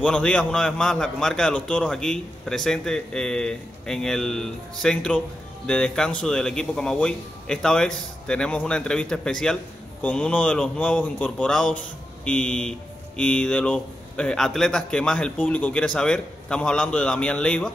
Buenos días una vez más, la comarca de los toros aquí presente eh, en el centro de descanso del equipo Camagüey. Esta vez tenemos una entrevista especial con uno de los nuevos incorporados y, y de los eh, atletas que más el público quiere saber. Estamos hablando de Damián Leiva.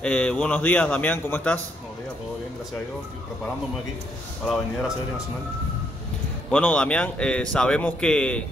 Eh, buenos días, Damián, ¿cómo estás? Buenos días, todo bien, gracias a Dios. Estoy preparándome aquí para la venida de la Serie Nacional. Bueno, Damián, sabemos que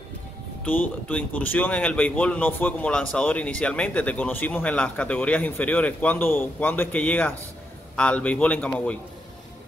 tu, incursión en el béisbol no fue como lanzador inicialmente, te conocimos en las categorías inferiores. ¿Cuándo, ¿cuándo es que llegas al béisbol en Camagüey?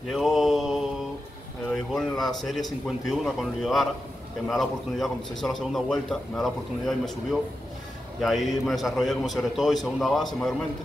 Llego al béisbol en la serie 51 con Luis Guevara, que me da la oportunidad, cuando se hizo la segunda vuelta, me da la oportunidad y me subió. Y ahí me desarrollé como sobre todo y segunda base mayormente.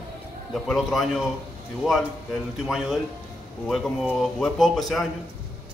Después el otro año igual, el último año de él, jugué como jugué poco ese año,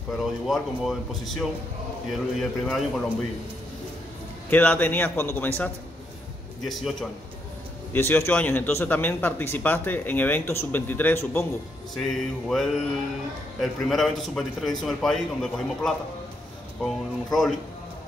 pero igual como en posición y el, y el primer año con Lombillo. ¿Qué edad tenías cuando comenzaste? 18 años. 18 años, entonces también participaste en eventos sub-23, supongo. Sí, jugué el, el primer evento sub-23 que hizo en el país, donde cogimos plata, con Rolly,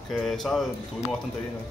que, ¿sabes? Estuvimos bastante bien ahí.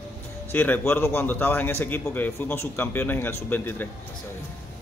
Sí, recuerdo cuando estabas en ese equipo que fuimos subcampeones en el sub-23.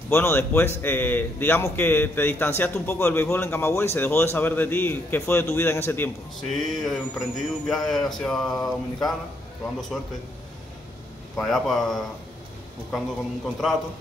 Bueno, después, eh, digamos que te distanciaste un poco del béisbol en Camagüey, se dejó de saber de ti. ¿Qué fue de tu vida en ese tiempo? Sí, emprendí un viaje hacia Dominicana, probando suerte para allá, para, buscando con un contrato.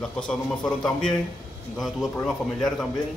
Las cosas no me fueron tan bien, entonces tuve problemas familiares también.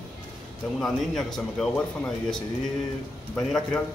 Tengo una niña que se me quedó huérfana y decidí venir a criar.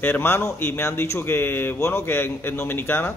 Hermano, y me han dicho que, bueno, que en, Dominicana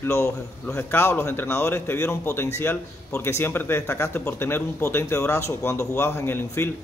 los, los scouts, los entrenadores te vieron potencial porque siempre te destacaste por tener un potente brazo cuando jugabas en el infield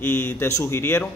y te sugirieron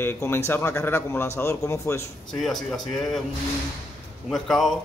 eh, comenzar una carrera como lanzador. ¿Cómo fue eso? Sí, así, así es. Un, un scout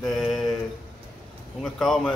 de un scout me,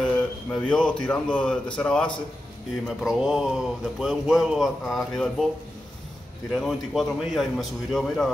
me vio tirando de tercera base y me probó después de un juego a, arriba del box. Tiré 94 millas y me sugirió, mira,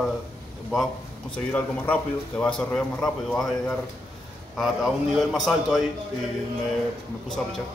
vas a conseguir algo más rápido, te vas a desarrollar más rápido, vas a llegar a, a un nivel más alto ahí y me, me puse a pichar.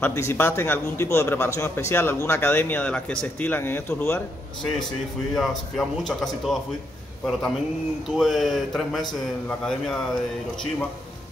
¿Participaste en algún tipo de preparación especial, alguna academia de las que se estilan en estos lugares? Sí, sí, fui a, fui a muchas, casi todas fui. Pero también tuve tres meses en la academia de Hiroshima,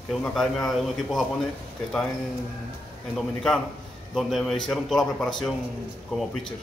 que es una academia de un equipo japonés que está en, en Dominicana, donde me hicieron toda la preparación como pitcher.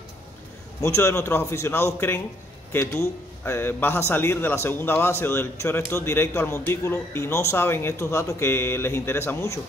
Muchos de nuestros aficionados creen que tú eh, vas a salir de la segunda base o del shortstop directo al montículo y no saben estos datos que les interesa mucho.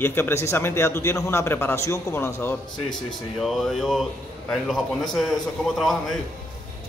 Y es que precisamente ya tú tienes una preparación como lanzador. Sí, sí, sí. Yo, yo, en los japoneses eso es como trabajan ellos.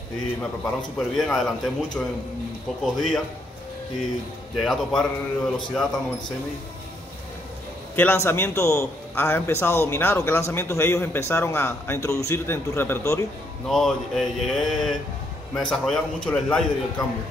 Y me prepararon súper bien, adelanté mucho en pocos días y llegué a topar velocidad hasta 96 mil. ¿Qué lanzamiento has empezado a dominar o qué lanzamientos ellos empezaron a, a introducirte en tu repertorio? No, eh, llegué, me desarrollaron mucho el slider y el cambio.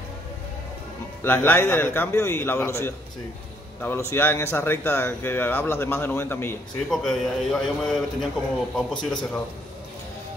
La slider, el cambio y la la velocidad. Sí, La velocidad en esa recta que hablas de más de 90 millas. sí, porque ellos, ellos me tenían como para un posible cerrado.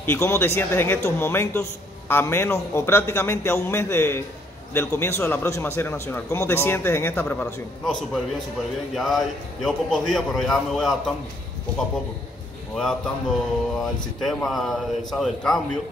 ¿Y cómo te sientes en estos momentos a menos o prácticamente a un mes de, del comienzo de la próxima serie nacional? ¿Cómo te No. sientes en esta preparación? No, súper bien, súper bien. Ya llevo pocos días, pero ya me voy adaptando poco a poco. Me voy adaptando al sistema del, ¿sabe? del cambio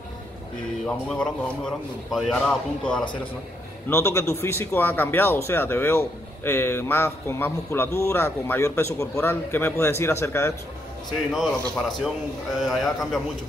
y vamos mejorando, vamos mejorando para llegar a punto a la serie nacional. Noto que tu físico ha cambiado, o sea, te veo eh, más con más musculatura, con mayor peso corporal. ¿Qué me puedes decir acerca de esto? Sí, no, la preparación eh, allá cambia mucho,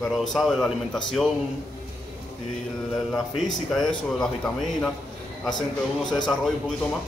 pero sabes, la alimentación y la, la física, eso, las vitaminas, hacen que uno se desarrolle un poquito más.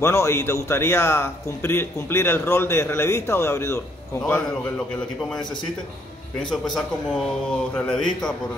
Bueno, ¿y te gustaría cumplir, cumplir el rol de relevista o de abridor? ¿Con No, cuál? lo que, lo que el equipo me necesite. Pienso empezar como relevista por,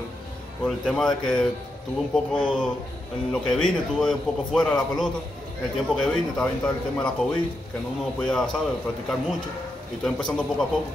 por el tema de que tuve un poco, en lo que vine, tuve un poco fuera de la pelota. El tiempo que vine, estaba bien el tema de la COVID, que no uno podía, ¿sabes?, practicar mucho. Y estoy empezando poco a poco.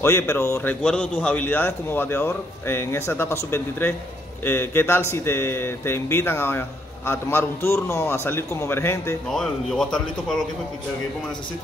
Oye, pero recuerdo tus habilidades como bateador en esa etapa sub-23. Eh, ¿Qué tal si te, te invitan a, a tomar un turno, a salir como emergente? No, yo voy a estar listo para lo que el equipo me necesite.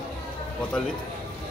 Voy a estar listo.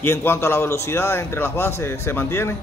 Y en cuanto a la velocidad entre las bases, ¿se mantiene?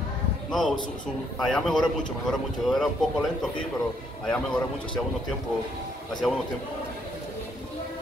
No, su- su- allá mejoré mucho, mejoré mucho. Yo era un poco lento aquí, pero allá mejoré mucho. Hacía buenos tiempos, hacía buenos tiempos.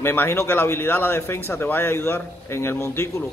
Me imagino que la habilidad, la defensa te vaya a ayudar en el montículo.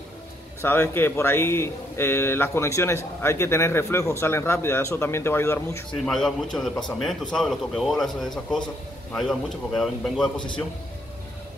Sabes que por ahí eh, las conexiones hay que tener reflejos, salen rápidas, eso también te va a ayudar mucho. Sí, me ayuda mucho en el desplazamiento, ¿sabes? Los toquebolas, esas, esas cosas. Me ayudan mucho porque ya ven- vengo de posición.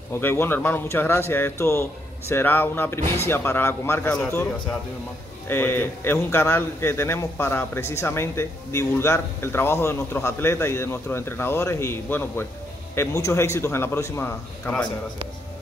Ok, bueno hermano, muchas gracias. Esto será una primicia para la comarca de los Gracias a ti, toros. gracias a ti, hermano. Eh, es un canal que tenemos para precisamente divulgar el trabajo de nuestros atletas y de nuestros entrenadores y bueno pues en muchos éxitos en la próxima campaña. gracias.